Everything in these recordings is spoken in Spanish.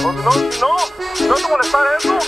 No, no, no te molestar eso.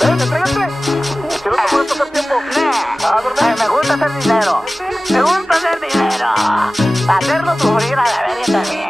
Ven, entrégate. Si no te molesta hacer tiempo. A dormir. Ay, me gusta hacer dinero. Me gusta hacer dinero. Hacerlo sufrir a la verga también.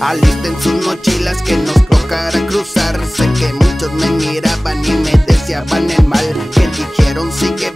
Alisten sus mochilas que nos tocará cruzar. Sé que muchos me miraban y me deseaban el mal. Que dijeron sigue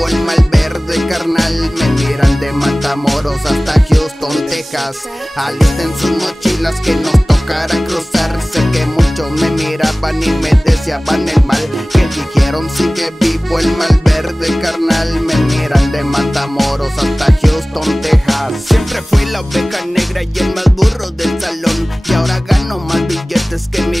el mal verde, carnal. Me miran de Matamoros hasta Houston, Texas. Alisten sus mochilas que nos tocará cruzar. Sé que muchos me miraban y me deseaban el mal. Que dijeron sigue vivo el mal verde, carnal. Me miran de Matamoros hasta Houston, Texas. Siempre fui la oveja negra y el más burro del salón. Y ahora gano más billetes que mi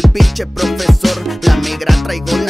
pinche profesor. La migra traigo en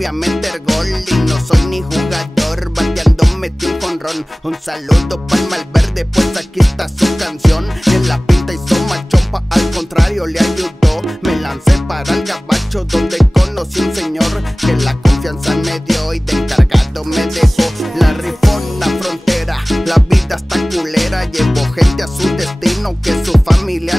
la espalda porque volví a meter gol. Y no soy ni jugador, bateando metí un jonrón. Un saludo para el Malverde, pues aquí está su canción. En la pinta hizo machopa, al contrario le ayudó. Me lancé para el gabacho donde conocí un señor que la confianza me dio y de encargado me dejó. La rifó la frontera, la vida está culera. Llevo gente a su destino que su familia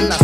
la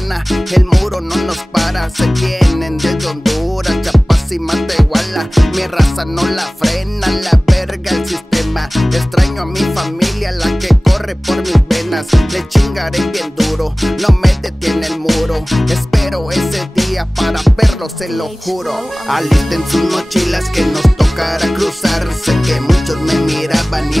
el muro no nos para. Se vienen desde Honduras, Chiapas y Matehuala. Mi raza no la frena, la verga el sistema. Extraño a mi familia, la que corre por mis venas. Le chingaré bien duro, no me detiene el muro. Espero ese día para verlo, se lo juro. Alisten sus mochilas que nos tocará cruzar. Sé que muchos me miraban y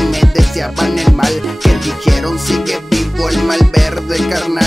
me deseaban el mal. Que dijeron sigue vivo el mal verde, carnal.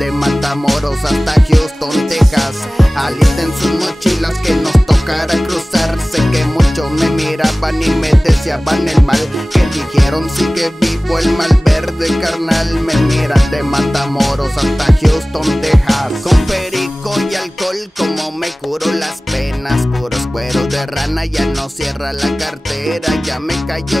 De Matamoros hasta Houston, Texas. Alisten sus mochilas que nos tocará cruzar. Sé que muchos me miraban y me deseaban el mal. Que dijeron sigue vivo el mal verde, carnal. Me miran de Matamoros hasta Houston, Texas. Con perico y alcohol, como me curo las penas. Puros cueros de rana, ya no cierra la cartera. Ya me cayó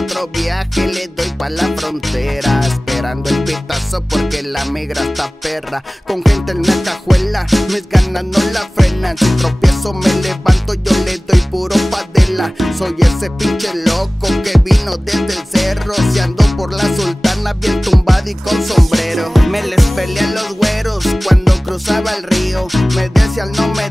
otro viaje, le doy pa' la frontera. El pitazo porque la migra está perra. Con gente en la cajuela, mis ganas no la frenan. Si tropiezo me levanto, yo le doy puro padela. Soy ese pinche loco que vino desde el cerro. Si ando por la sultana, bien tumbado y con sombrero. Me les peleé a los güeros cuando cruzaba el río. Me decían no me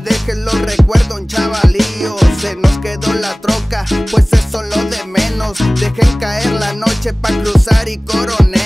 dejes, lo recuerdo un chavalío. Se nos quedó la troca, pues eso lo de menos. Dejen caer la noche pa' cruzar y coronemos.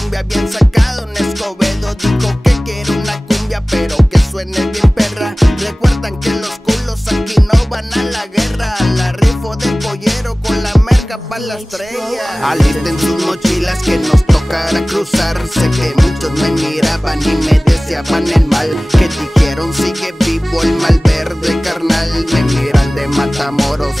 Bien sacado en Escobedo dijo que quiere una cumbia, pero que suene bien perra. Recuerdan que los culos aquí no van a la guerra. La rifo de pollero con la merca pa' la estrella. Alisten sus mochilas que nos tocará cruzar. Sé que muchos me miraban y me deseaban el mal. Que dijeron sigue vivo el mal verde, carnal. Me miran de Matamoros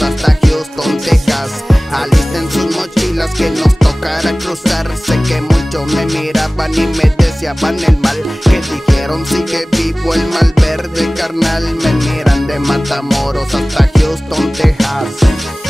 hasta Houston, Texas. Alisten sus mochilas que nos tocará cruzar. Sé que muchos me miraban y me deseaban el mal. Que dijeron sigue vivo el mal verde, carnal. Me miran de Matamoros hasta Houston, Texas.